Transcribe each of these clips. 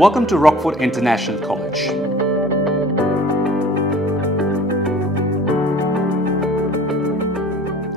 Welcome to Rockford International College.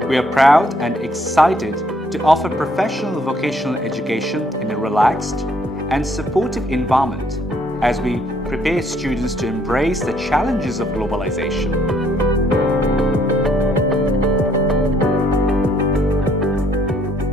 We are proud and excited to offer professional vocational education in a relaxed and supportive environment as we prepare students to embrace the challenges of globalization.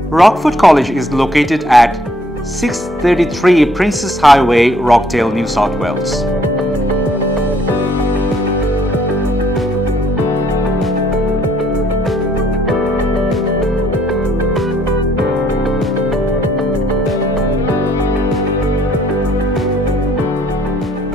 Rockford College is located at 633 Princes Highway, Rockdale, New South Wales.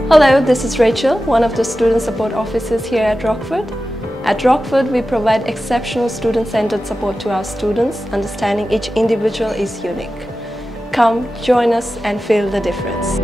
Hello, this is Rachel, one of the student support officers here at Rockford. At Rockford, we provide exceptional student-centered support to our students, understanding each individual is unique. Come, join us and feel the difference.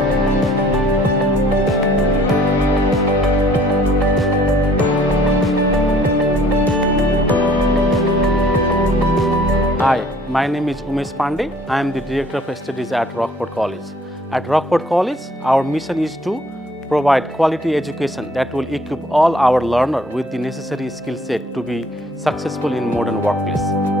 Hi, my name is Umesh Pandey. I am the Director of Studies at Rockford College. At Rockford College, our mission is to provide quality education that will equip all our learners with the necessary skill set to be successful in modern workplace.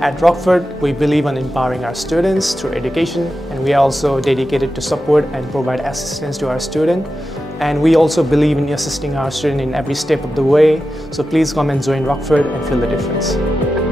At Rockford, we believe in empowering our students through education and we are also dedicated to support and provide assistance to our student. And we also believe in assisting our student in every step of the way. So please come and join Rockford and feel the difference.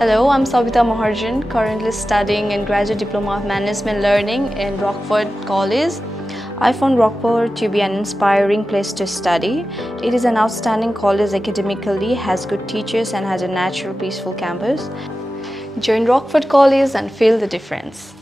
Hello, I'm Savita Maharjan, currently studying in Graduate Diploma of Management Learning in Rockford College. I found Rockford to be an inspiring place to study. It is an outstanding college academically, has good teachers and has a natural peaceful campus. Join Rockford College and feel the difference.